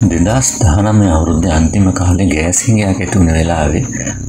දෙදස් දහනමය අවුරුද්ධ අන්තිම කාලේ ගෑසිංගයක් ඇතිවුණ වෙලාවේ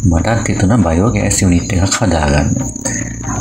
මටත් හිතුන බයෝ ගෑස් යුනිට් එකක් හදාගන්න.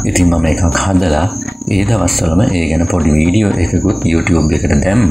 ඉතින් මම එකක් හදලා ඒ දවස්වලම ඒ ගැන පොඩි වීඩියෝ එකකුත් YouTube එකට දැම්ම.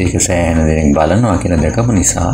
ඒක සෑහෙන දෙනෙක් බලනවා කියලා දැකපු නිසා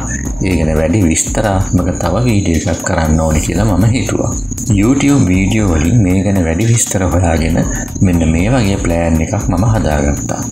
ඒ ගැන වැඩි විස්තරාත්මක තව වීඩියෝ එකක් කරන්න ඕනි කියලා මම හිතුවා. YouTube වීඩියෝ වලින් මේ ගැන වැඩි විස්තර හොයාගෙන මෙන්න මේ වගේ ප්ලෑන් එකක් මම හදාගත්තා.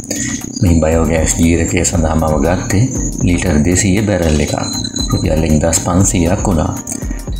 මේ බයෝගෑස් ජීරකය සඳහා මම ගත්තේ ලීටර් දෙසීය බැරල් එකක්. රුපියල්ලින් දස් පන්සීයක් වුණා.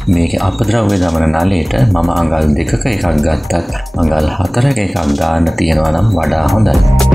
මේක අපද්‍රව්‍ය දමන නලයට මම අඟල් දෙකක එකක් ගත්තත් අඟල් හතරක එකක් ගාන්න තියෙනවා නම් වඩා හොඳයි.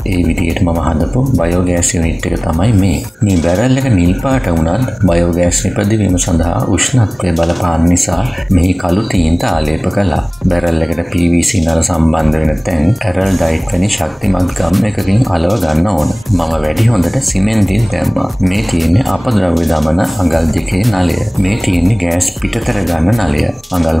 ඒ විදියට මම හදපු බයෝගෑස් යුනිට් එක තමයි මේ. මේ බැරල් එක නිල් පාට වුණත් බයෝගෑස් නිපදවීම සඳහා උෂ්ණත්වය බලපාන නිසා මෙහි කළු තීන්ත ආලේප කළා. බැරල් එකට PVC නල සම්බන්ධ වෙන තැන් ඇරල් ඩයිට් වැනි ශක්තිමත් ගම් එකකින් අලව ගන්න ඕන. මම වැඩි හොඳට සිමෙන්තින් දැම්මා. මේ තියෙන්නේ අපද්‍රව්‍ය දමන අඟල් දෙකේ නලය. මේ තියෙන්නේ ගෑස් පිටතර ගන්න නලය. අඟල්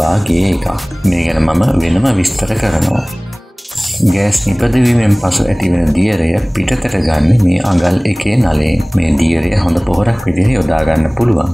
භාගයේ එකක්. මේ ගැන මම වෙනම විස්තර කරනවා. ගෑස් නිපදවීමෙන් පසු ඇතිවෙන දියරය පිටතට ගන්න මේ අඟල් එකේ නලේ මේ දියරය හොඳ පොහොරක් විදිහ යොදාගන්න පුළුවන්.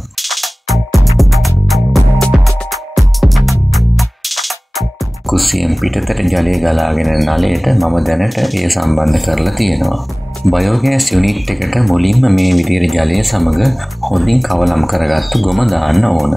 කුස්සියෙන් පිටතට ජලය ගලාගෙන නලයට මම දැනට එය සම්බන්ධ කරලා තියෙනවා. බයෝගෑස් යුනිට් එකට මුලින්ම මේ විදිර ජලය සමඟ හොඳින් කවලම් කරගත්තු ගොම දාන්න ඕන.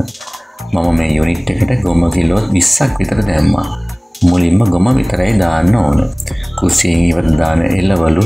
මම මේ යුනිට් එකට ගොම කිලෝත් විස්සක් විතර දැම්මා. මුලින්ම ගොම විතරයි දාන්න ඕන. කුසියෙන් ඉවත දාන එල්ලවලු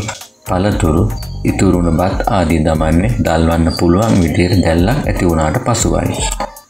පළතුරු ඉතුරුණ බත් ආදී දමන්නේ දල්වන්න පුළුවන් විදියට දැල්ලක් ඇති වුණාට පසුවයි.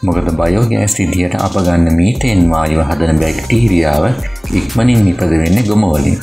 මොකද බයෝගෑස් විදියට අප ගන්න මීටෙන් වායුව හදන බැක්ටීරියාව ඉක්මනින් නිපද වෙන්නේ ගොමවලින්.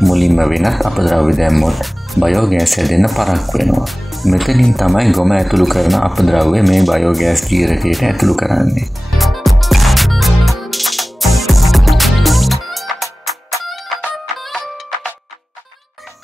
මුලින්ම වෙනත් අපද්‍රව්‍ය දැම්මොත් බයෝගෑස් හැදෙන්න පරක් වෙනවා. මෙතනින් තමයි ගොම ඇතුළු කරන අපද්‍රව්‍ය මේ බයෝගෑස් ජීරකයට ඇතුළු කරන්නේ.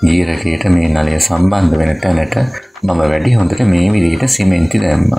ගීරකයට මේ නලය සම්බන්ධ වෙන තැනට මම වැඩි හොඳට මේ විදිහට සිමෙන්ති දැම්ම.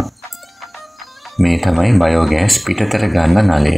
මේ තමයි බයෝගෑස් පිටතර ගන්න නලය.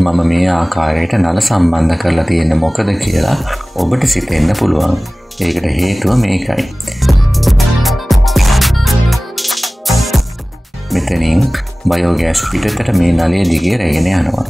මම මේ ආකාරයට නල සම්බන්ධ කරලා තියෙන මොකද කියලා ඔබට සිතෙන්න පුළුවන්. ඒකට හේතුව මේකයි. මෙතනින් බයෝගෑස් පිටතට මේ නලය දිගේ රැගෙන යනවා.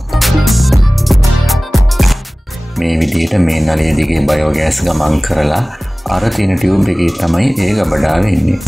මේ විදියට මේ නලය දිගේ බයෝගෑස් ගමන් කරලා අර තියෙන ටියුබ් එකේ තමයි ඒ ගබඩා වෙන්නේ.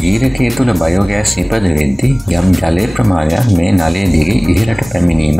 ජීරකය තුළ බයෝගෑස් නිපද වෙද්දි යම් ජලය ප්‍රමාණයක් මේ නලේ දිගේ ඉහලට පැමිණීම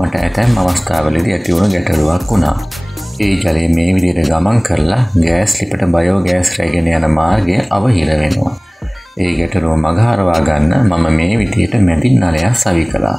මට ඇතැම් අවස්ථාවලදී ඇතිවුණු ගැටලුවක් වුණා. ඒ ජලය මේ විදියට ගමන් කරලා ගෑස් ලිපට බයෝගෑස් රැගෙන යන මාර්ගය අවහිර වෙනවා. ඒ ගැටරුව මගහරවා ගන්න මම මේ විදියට මැදින් නලයක් සවි කළා.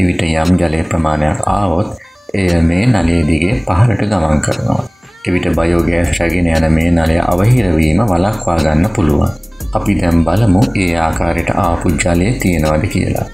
එවිට යම් ජලය ප්‍රමාණයක් ආවොත් එය මේ නලේ දිගේ පහළට ගමන් කරනවා. එවිට බයෝගෑස් රැගෙන යන මේ නලය අවහිරවීම වලක්වා ගන්න පුළුවන්. අපි දැම් බලමු ඒ ආකාරයට ආපු ජලය තියෙනවද කියලා.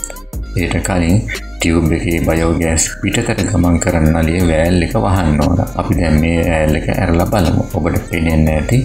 ඒට කලින් ටියව් එකේ බයෝගෑස් පිටතට ගමන් කරන්න නලිය වෑල් එක වහන්න ඕන. අපි දැම් මේ ඇල් එක ඇරලා බලමු. ඔබට පෙනෙන්න ඇති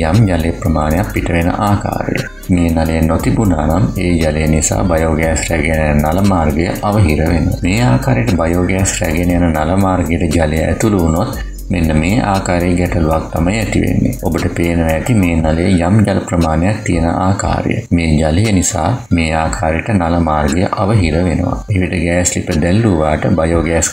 යම් ජලය ප්‍රමාණයක් පිටවෙන ආකාරය. මේ නලය නොතිබුණා නම් ඒ ජලය නිසා බයෝගෑස් රැගෙන නල මාර්ගය අවහිර වෙන. මේ ආකාරයට බයෝගෑස් රැගෙන යන නල මාර්ගයට ජලය ඇතුළු වුණොත් මෙන්න මේ ආකාරයේ ගැටලුවක් තමයි ඇතිවෙන්නේ. ඔබට පේනවා ඇති මේ නලයේ යම් ජල ප්‍රමාණයක් තියෙන ආකාරය. මේ ජලය නිසා මේ ආකාරයට නල මාර්ගය අවහිර වෙනවා. එවිට ගෑස් ලිප දැල්ලුවාට බයෝගෑස්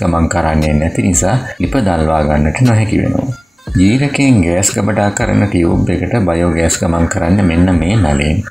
ගමන් කරන්නේ නැති නිසා ලිප දල්වා ගන්නට නොහැකි වෙනවා. ජීරකයෙන් ගෑස් ගබඩා කරන ටියවබ් එකට බයෝගෑස් ගමන් කරන්න මෙන්න මේ නලයෙන්.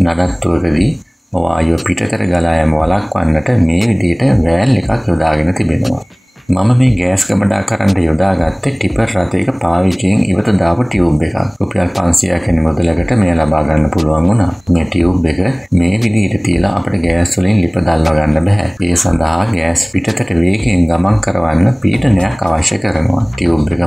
නඩත්තුවකදී වායුව පිටතර ගලා යම වලක්වන්නට මේ විදිහට වෑල් එකක් යොදාගෙන තිබෙනවා. මම මේ ගෑස් ගමඩා කරන්න යොදාගත්තේ ටිපර් රථයක පාවිච්චියෙන් ඉවත දාපු ටියුබ් එකක්. රුපියල් 500ක් වෙන මුදලකට මෙය ලබා ගන්න පුළුවන් වුණා. මේ ටියුබ් එක මේ විදිහට තියලා අපිට ගෑස් වලින් ලිප දල්වා ගන්න බෑ. ඒ සඳහා ගෑස් පිටතට වේගයෙන් ගමන් කරවන්න පීඩනයක් අවශ්‍ය කරනවා. ටියුබ් එක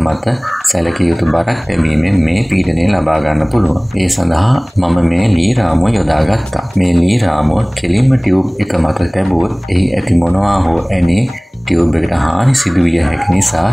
මත සැලකිය යුතු බරක් තැබීමෙන් මේ පීඩනය ලබා ගන්න පුළුවන්. ඒ සඳහා මම මේ ලී රාමුව යොදාගත්තා. මේ ලී රාමුව කෙලින්ම ටියුබ් එක මත තැබුවොත් එහි ඇති මොනවා හෝ ඇනේ ටියවබ් එකට හානි සිදුවිය හැකි නිසා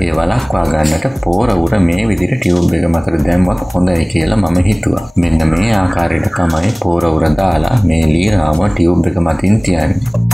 ඒ වලක්වා ගන්නට පෝරවුර මේ විදිට ටියවබ් එක මතර දැම්වත් හොඳයි කියලා මම හිතුවා. මෙන්න මේ ආකාරයට තමයි පෝරවුර දාලා මේ ලීරාම ටියවබ් එක මතින් තියන්නේ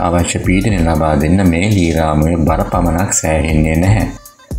අවශ්‍ය පීඩනය ලබා දෙන්න මේ ලීරාමුවේ බර පමණක් සෑහෙන්නේ නැහැ.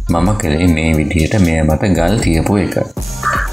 මම කළේ මේ විදියට මෙය මත ගල් තියපු එක.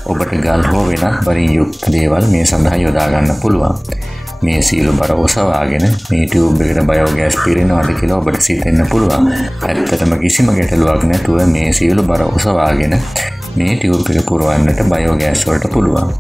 ඔබට ගල් හෝ වෙනත් බරින් යුක්ත දේවල් මේ සඳහා යොදාගන්න පුළුවන්. මේ සීලු බර ඔසවාගෙන මේ ටියව් එකට බයෝගෑස් පිරෙනවාද කියලා ඔබට සිතෙන්න පුළුවන්. ඇත්තටම කිසිම ගැටලුවක් නැතුව මේ සියලු බර ඔසවාගෙන මේ ටියව් එක පුරවන්නට බයෝගෑස් වලට පුළුවන්.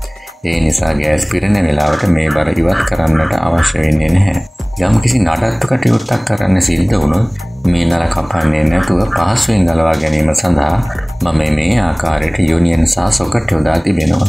ඒ නිසා ගෑස් පිරෙන වෙලාවට මේ බර ඉවත් කරන්නට අවශ්‍ය වෙන්නේ නැහැ. යම් කිසි නඩත්තු කටයුත්තක් කරන්න සිද්ධ වුණොත් මේ නල කපන්නේ නැතුව පහසුවෙන් ගලවා ගැනීම සඳහා මම මේ ආකාරයට යුනියන් සහ සොකට් යොදා තිබෙනවා.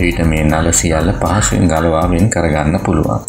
ඊට මේ නල සියල්ල පහසුවෙන් ගලවා වෙන් කරගන්න පුළුවන්.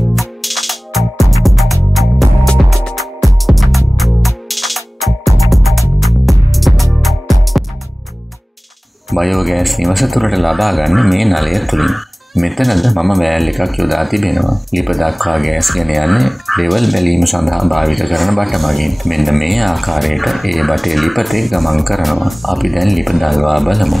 බයෝගෑස් නිවස තුරට ලබා ගන්න මේ නලය තුළින්. මෙතනද මම වෑල් එකක් යොදා තිබෙනවා. ලිප දක්වා ගෑස් ගෙන යන්නේ ලෙවල් බැලීම සඳහා භාවිත කරන බට මගින්. මෙන්න මේ ආකාරයට ඒ බටේ ලිපතේ ගමන් කරනවා. අපි දැන් ලිප දල්වා බලමු.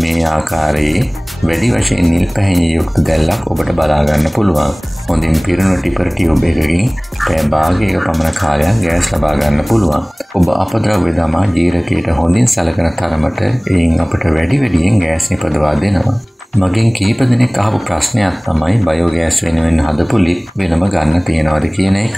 මේ ආකාරයේ වැඩි වශයෙන් නිල් පැහැණි යුක්ත දැල්ලක් ඔබට බලාගන්න පුළුවන්. හොඳින් පිරුණු ටිපර ටියුබ් එකකින් පැය භාගයක පමණ කාලයක් ගෑස් ලබා ගන්න පුළුවන්. ඔබ අපද්‍රව්‍ය දමා ජීරකයට හොඳින් සලකන තරමට එයින් අපට වැඩි වැඩියෙන් ගෑස් නිපදවා දෙනවා. මගෙන් කීප දෙනෙක් අහපු ප්‍රශ්නයක් තමයි බයෝගෑස් වෙනුවෙන් හදපු ලිප් වෙනම ගන්න තියෙනවද කියන එක.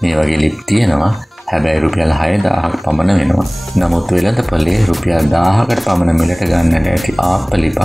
මේ වගේ ලිප් තියෙනවා හැබැයි රුපියල් හය දාහක් පමණ වෙනවා. නමුත් වෙළඳ පලේ රුපියල් දාහකට පමණ මිලට ගන්නට ඇති ආප ලිපක්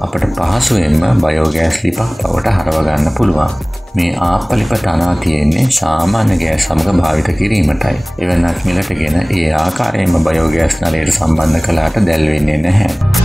අපට පහසුවෙන්ම බයෝගෑස් ලිපක් බවට හරවගන්න පුළුවන්. මේ ආපලිප තනා තියෙන්නේ සාමාන්‍ය ගෑස් සමඟ භාවිත කිරීමටයි. එවන්නක් මිලටගෙන ඒ ආකාරයෙන්ම බයෝගෑස් නලයට සම්බන්ධ කලාට දැල්වෙන්නේ නැහැ.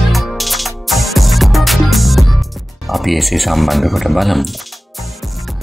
අපි එසේ සම්බන්ධ කොට බලමු.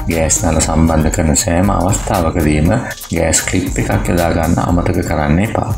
ගෑස් නල සම්බන්ධ කරන සෑම අවස්ථාවකදීම ගෑස් කලිප් එකක් යොදාගන්න අමතක කරන්න එපා.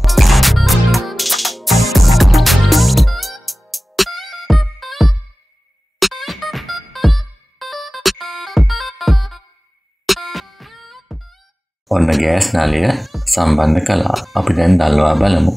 ඔන්න ගෑස් නලය සම්බන්ධ කලා අපි දැන් දල්වා බලමු.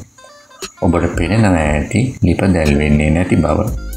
ඔබට පෙනෙනව ඇති ලිප දැල්වෙන්නේ නැති බව.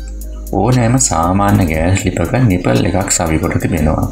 ඕනෑම සාමාන්‍ය ගෑස් ලිපක නිපල් එකක් සවිකොට තිබෙනවා.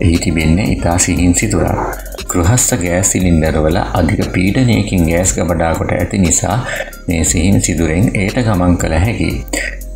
එහි තිබෙන්නේ ඉතා සිහින් සිතුරක්. ගෘහස්ස ගෑස් සිලින්ඩරවල අධික පීඩනයකින් ගෑස් ගබඩාකොට ඇති නිසා මේ සිහින් සිදුරෙන් ඒට ගමන් කළ හැකි.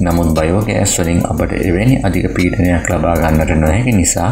නමුත් බයෝගෑස් වලින් අපට එවැනි අධික පීඩනයක් ලබා ගන්නට නොහැකි නිසා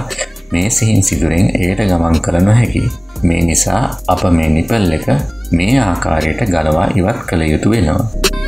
මේ සිහින් සිදුරෙන් ඒට ගමන් කළ නොහැකි. මේ නිසා අප මේ නිපල් එක මේ ආකාරයට ගලවා ඉවත් කළ යුතු වෙනවා.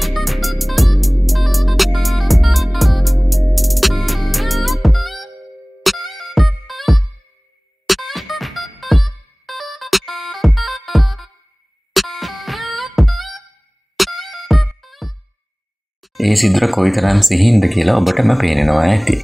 ඒ සිදුර කොයිතරම් සිහින්ද කියලා ඔබටම පේනෙනවා ඇති.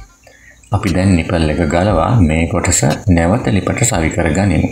අපි දැන් නිපල් එක ගලවා මේ කොටස නැවත ලිපට සවිකර ගනිමු.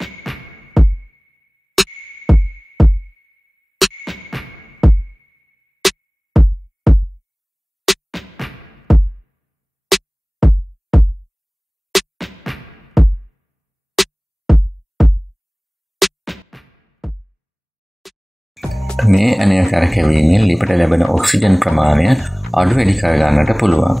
මේ ඇනය කරකැවීමෙන් ලිපට ලැබෙන ඔක්සිජන් ප්‍රමාණය අඩු වැඩි කරගන්නට පුළුවන්.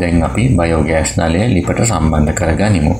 දැන් අපි බයෝගෑස් නලය ලිපට සම්බන්ධ කර ගනිමු.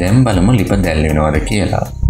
දැම් බලමු ලිප දැල්වෙනවාද කියලා.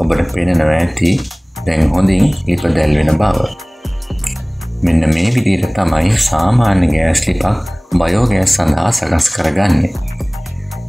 ඔබට පෙනෙනව ඇති දැන් හොඳින් ලිප දැල්වෙන බව. මෙන්න මේ විදියට තමයි සාමාන්‍ය ගෑස් ලිපක් බයෝගෑස් සඳහා සකස් කරගන්නේ.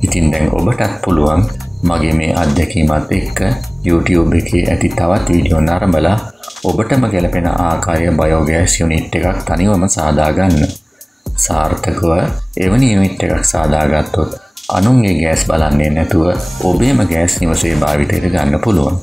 ඉතින් දැන් ඔබටත් පුළුවන් මගේ මේ අත්දැකීමත් එක්ක YouTube එකේ ඇති තවත් වීඩියෝ නරඹලා ඔබටම ගැලපෙන ආකාරය බයෝගෑස් යුනිට් එකක් තනිවම සාදාගන්න. සාර්ථකව එවැනි යුනිට් එකක් සාදාගත්තොත් අනුන්ගේ ගෑස් බලන්නේ නැතුව ඔබේම ගෑස් නිවසේ භාවිතයට ගන්න පුළුවන්.